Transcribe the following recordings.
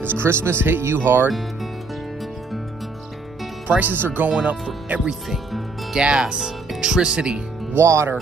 Has Christmas hit you hard? Prices are going up for everything gas, electricity, water,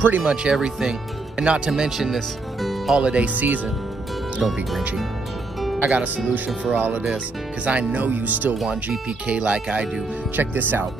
pretty much everything. And not to mention this holiday season. Don't be grinchy. I got a solution for all of this because I know you still want GPK like I do. Check this out.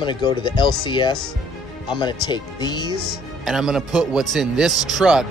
I'm gonna go to the LCS. I'm gonna take these and I'm gonna put what's in this truck.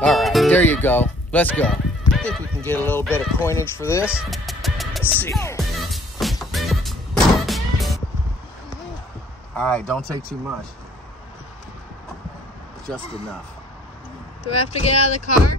All right, there you go. Let's go. I think we can get a little bit of coinage for this. Let's see. All right, don't take too much. Just enough. Do I have to get out of the car?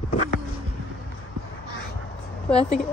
Do I have to get.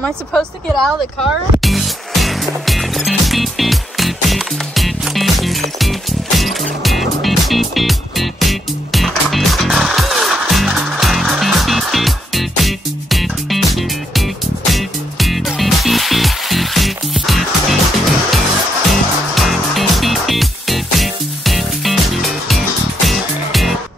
Am I supposed to get out of the car?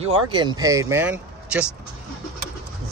You are getting paid, man. Just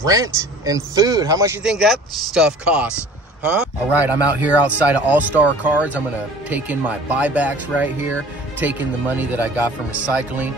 rent and food. How much you think that stuff costs? Huh? All right, I'm out here outside of All Star Cards. I'm gonna take in my buybacks right here, take in the money that I got from recycling,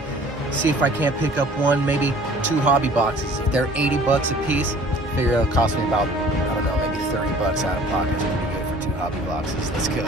see if I can't pick up one, maybe two hobby boxes. If they're 80 bucks a piece, figure it'll cost me about, I don't know, maybe 30 bucks out of pocket. Good for two hobby boxes. Let's go.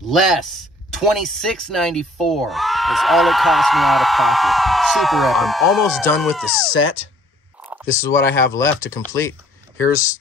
Less. 26.94 is all it cost me out of pocket. Super epic. I'm almost done with the set. This is what I have left to complete. Here's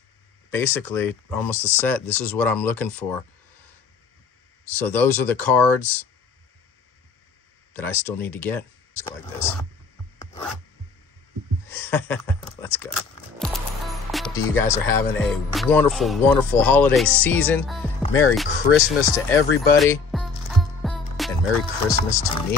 basically almost the set. This is what I'm looking for. So those are the cards that I still need to get. Let's go like this. Let's go. Hope you guys are having a wonderful, wonderful holiday season. Merry Christmas to everybody. And Merry Christmas to me.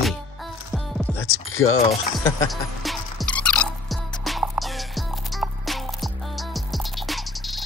Let's go.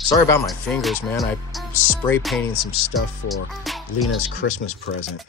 Sorry about my fingers, man. I spray painting some stuff for Lena's Christmas present.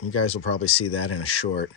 You guys will probably see that in a short.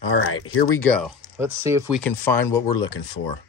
All right, here we go. Let's see if we can find what we're looking for.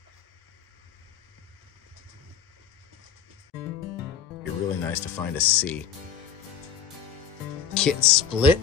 It'd be really nice to find a C. Kit split.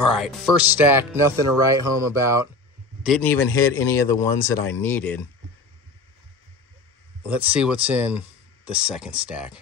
All right, first stack, nothing to write home about. Didn't even hit any of the ones that I needed. Let's see what's in the second stack.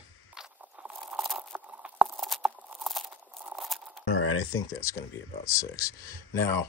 All right, I think that's going to be about six. Now,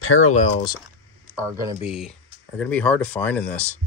parallels are going to be are going to be hard to find in this.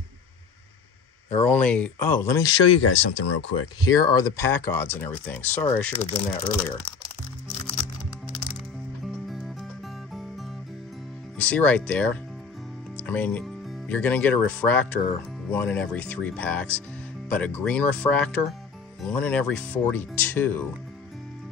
There are only oh, let me show you guys something real quick. Here are the pack odds and everything. Sorry, I should have done that earlier. You see right there? I mean, you're going to get a refractor one in every three packs, but a green refractor one in every 42.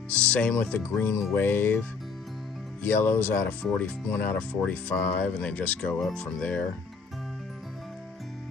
Same with the green wave. Yellows out of 40, one out of 45, and they just go up from there.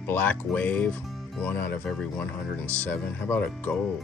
Black wave, one out of every 107. How about a gold?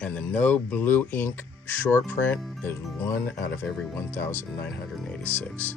And the no blue ink short print is one out of every 1,986.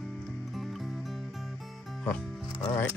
Huh. All right.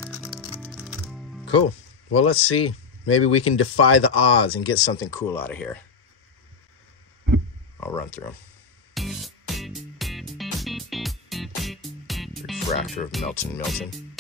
Cool. Well, let's see. Maybe we can defy the odds and get something cool out of here. I'll run through them. Refractor of Melted Milton.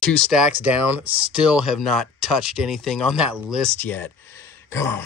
Two stacks down, still have not touched anything on that list yet. Come on.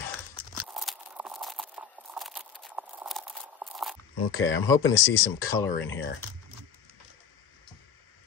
Okay, I'm hoping to see some color in here.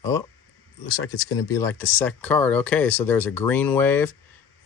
Oh, looks like it's going to be like the sec card. Okay, so there's a green wave.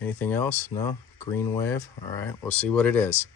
Anything else? No? Green wave. All right, we'll see what it is.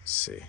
Let's see.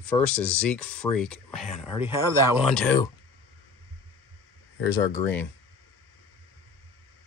First is Zeke Freak. Man, I already have that one too. Here's our green.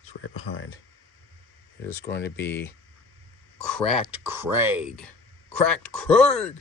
It's right behind. It is going to be Cracked Craig. Cracked Craig.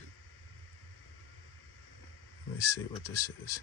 Let me see what this is.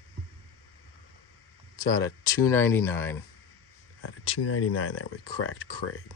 It's out of 299. Out of 299 there with Cracked Craig.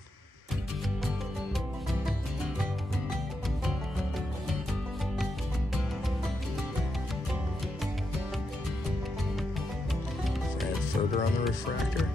Frankfurter on the refractor.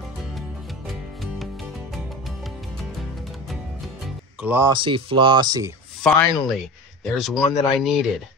Glossy Flossy. Finally, there's one that I needed.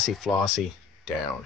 Glossy Flossy down.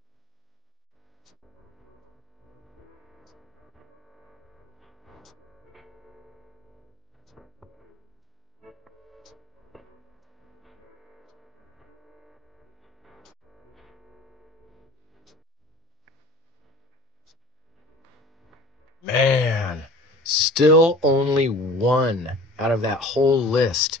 Still only one out of that whole list.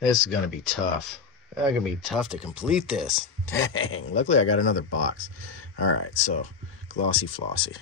This is going to be tough. It's going to be tough to complete this. Dang, luckily I got another box. All right, so Glossy Flossy.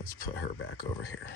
Let's put her back over here.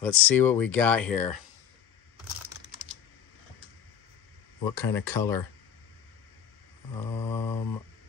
Let's see what we got here. What kind of color? Um,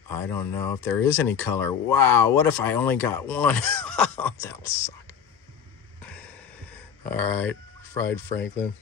I don't know if there is any color. Wow, what if I only got one? That'll suck. All right, fried Franklin.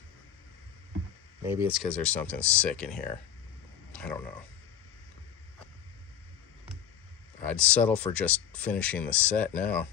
Maybe it's because there's something sick in here. I don't know. I'd settle for just finishing the set now.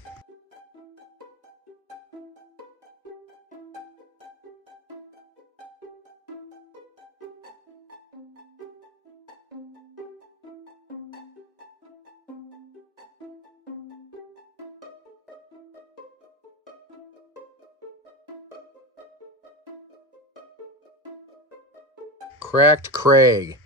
Cracked Craig.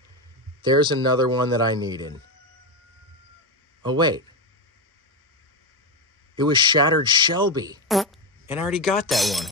There's another one that I needed. Oh, wait. It was Shattered Shelby. And I already got that one.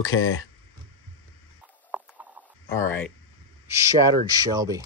Okay. All right. Shattered Shelby.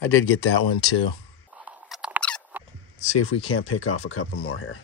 I did get that one too. See if we can't pick off a couple more here.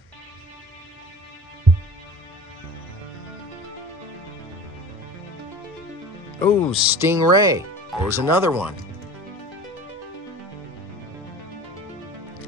Oh, Stingray. There's another one.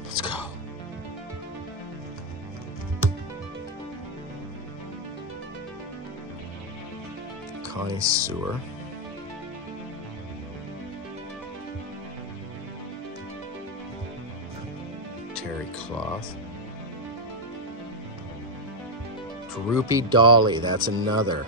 Let's go. Connie cloth. Droopy Dolly, that's another.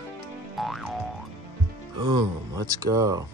Boom, let's go.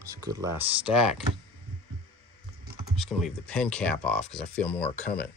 It's a good last stack. I'm just gonna leave the pen cap off because I feel more coming.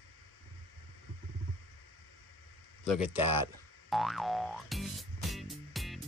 Look at that.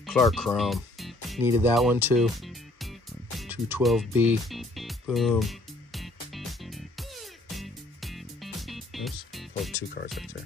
Clark Chrome. Needed that one too. 212B. Boom. Oops. Oh, two cards right there.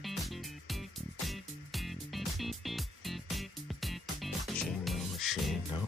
No machine, no.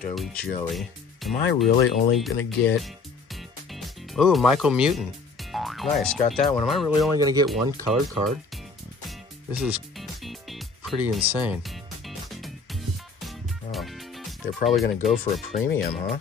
Joey Joey. Am I really only gonna get. Oh, Michael Mutant. Nice, got that one. Am I really only gonna get one colored card? This is pretty insane. Oh, they're probably gonna go for a premium, huh?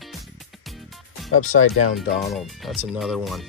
Upside down Donald. That's another one.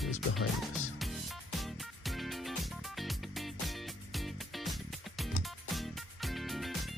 Who's behind this?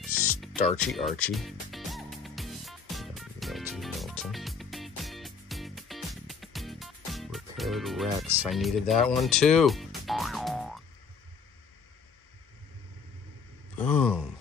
Starchy Archie. Rex. I needed that one too. Boom.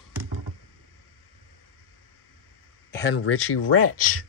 And Richie Rich.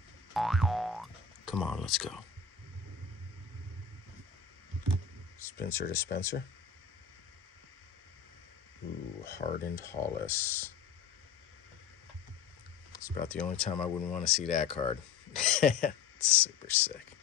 Come on, let's go. Spencer Dispenser. Ooh, hardened Hollis. It's about the only time I wouldn't want to see that card. super sick.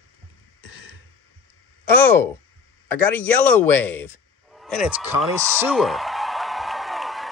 Oh, I got a yellow wave, and it's Connie Sewer.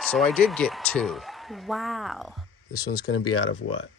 So I did get two. Wow. This one's going to be out of what?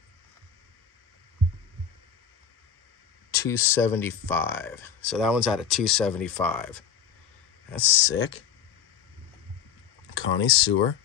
275. So that one's out of 275. That's sick. Connie Sewer.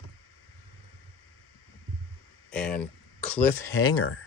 And Cliffhanger.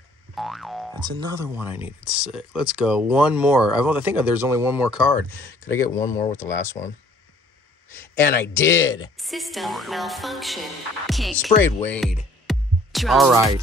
That's another one I needed. Sick. Let's go. One more. I think there's only one more card. Could I get one more with the last one? And I did. System malfunction. Kick. Sprayed Wade. Drum. All right.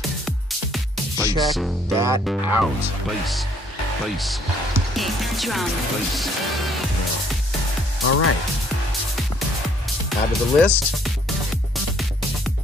Bass. Check that out. Bass. Bass. Drum. Bass. All right. Add to the list.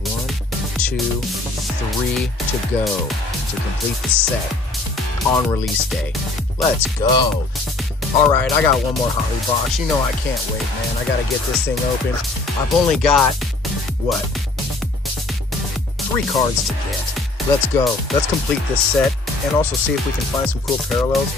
One, two, three to go to complete the set on release day. Let's go. All right, I got one more hobby box. You know I can't wait, man. I got to get this thing open. I've only got, what, three cards to get. Let's go. Let's complete this set and also see if we can find some cool parallels.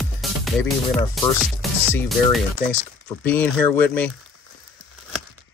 Maybe even our first C variant. Thanks for being here with me.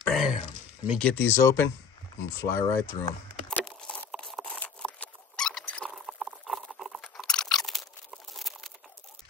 Bam. Let me get these open and fly right through them.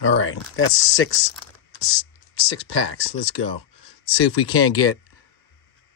All right, that's six six packs. Let's go. Let's see if we can't get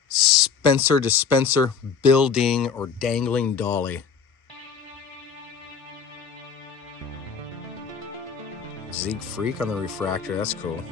Spencer dispenser building or dangling dolly. Zeke Freak on the refractor. That's cool.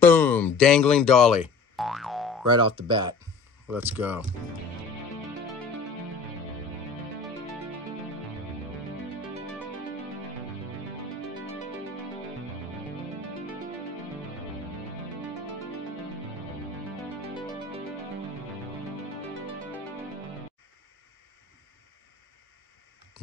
Boom, dangling dolly. Right off the bat. Let's go.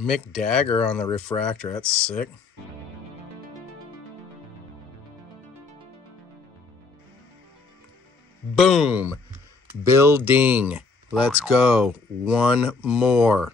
Mick Dagger on the refractor. That's sick. Boom. Building. Let's go. One more.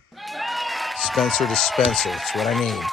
Spencer Dispenser. That's what I need.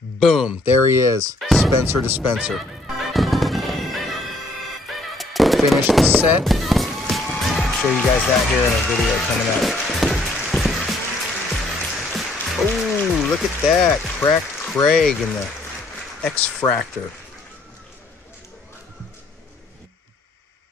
Boom. There he is. Spencer Dispenser. Finish the set. Show you guys that here in a video coming up. Oh, look at that. Crack Craig in the X-Fractor.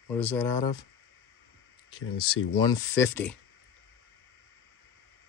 What is that out of? Can't even see 150.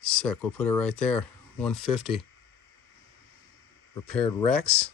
Sick. We'll put it right there. 150. Repaired Rex.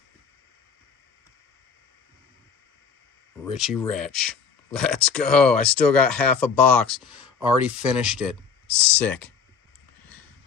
Richie Rich. Let's go. I still got half a box. Already finished it. Sick.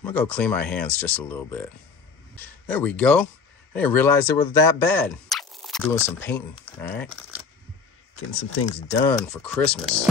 I'm gonna go clean my hands just a little bit. There we go. I didn't realize they were that bad. Doing some painting, all right? Getting some things done for Christmas.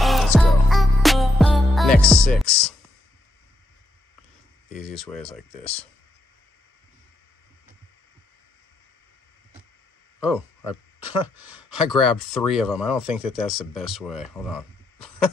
Let's go. Next six. The easiest way is like this. Oh, I, I grabbed three of them. I don't think that that's the best way. Hold on.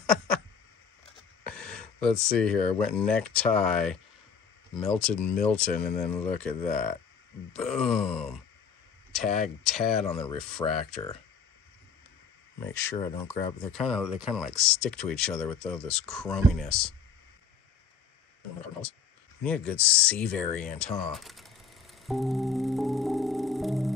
Let's see here. I went necktie, melted Milton, and then look at that. Boom. Tag Tad on the refractor. Make sure I don't grab. They're kind of they kind of like stick to each other with all this chrominess. We need a good C variant, huh?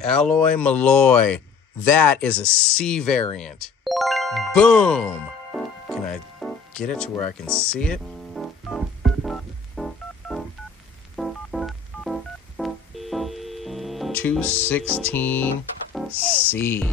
Alloy Malloy. That is a C variant. Boom. Can I get it to where I can see it? Two sixteen C.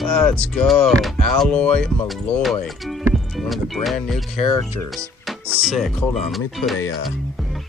Let's go. Alloy Malloy. One of the brand new characters. Sick. Hold on. Let me put a uh,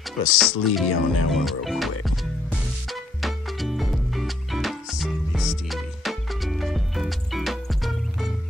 put a sleevey on that one real quick. Sleevey Stevie.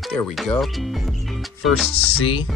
There we go. First C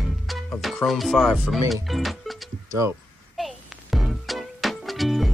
of the Chrome 5 for me. Dope. Ooh,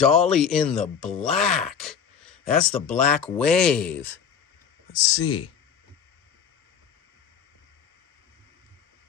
Dolly in the black. That's the black wave. Let's see.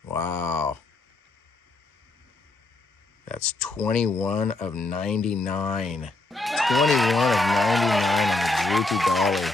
Wow. That's 21 of 99. 21 of 99 on the Droopy Dolly.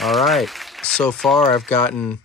All right. So far, I've gotten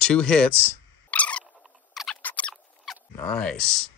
two hits. Nice.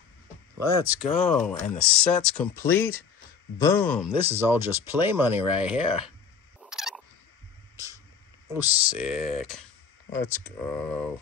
Let's go. And the set's complete. Boom. This is all just play money right here. Oh, sick. Let's go.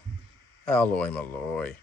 Alloy Malloy.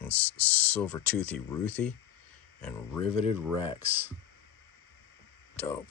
And Silver Toothy Ruthie. And Riveted Rex. Dope.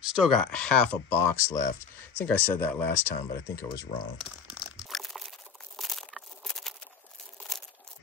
Still got half a box left. I think I said that last time, but I think I was wrong.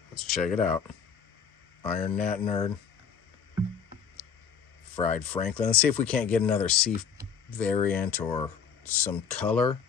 Let's check it out. Iron Nat Nerd. Fried Franklin. Let's see if we can't get another C variant or some color.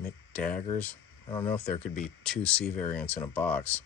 Mick Daggers. I don't know if there could be two C variants in a box.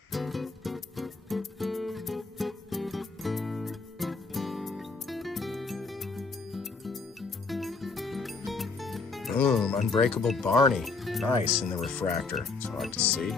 Boom, Unbreakable Barney. Nice in the refractor. That's what I like to see.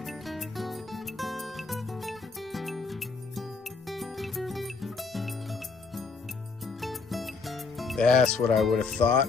That's what I would have thought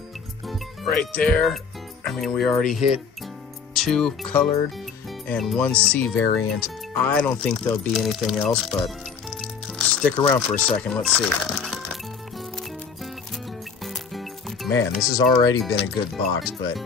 right there. I mean, we already hit two colored and one C variant. I don't think there'll be anything else, but stick around for a second. Let's see. Man, this has already been a good box, but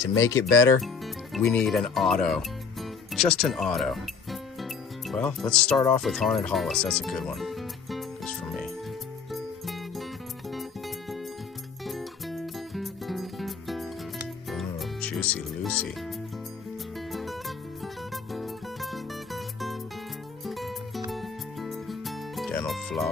to make it better, we need an auto. Just an auto. Well, let's start off with Haunted Hollis. That's a good one.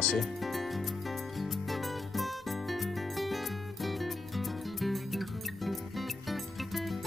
saucy.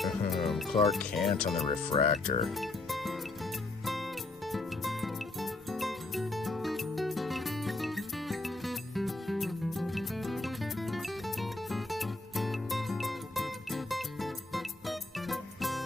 Um, Clark Kent on the refractor.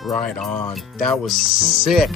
Right on. That was sick.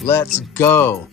Let's go.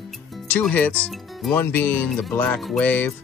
Two hits, one being the Black Wave,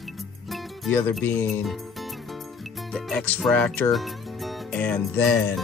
the other being the X Fractor, and then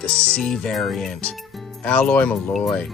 the C variant. Alloy Malloy.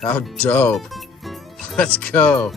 How dope. Let's go.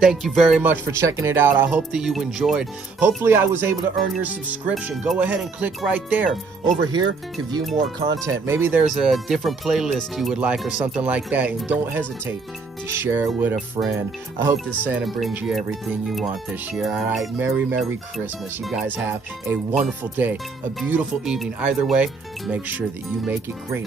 Thank you very much for checking it out. I hope that you enjoyed. Hopefully, I was able to earn your subscription. Go ahead and click right there over here to view more content. Maybe there's a different playlist you would like or something like that. And don't hesitate share it with a friend. I hope that Santa brings you everything you want this year. All right. Merry, Merry Christmas. You guys have a wonderful day, a beautiful evening. Either way, make sure that you make it great.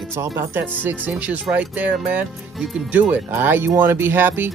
It's all about that six inches right there, man. You can do it. All right. You want to be happy?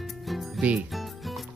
Be.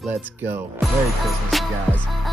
Let's go. Merry Christmas, you guys.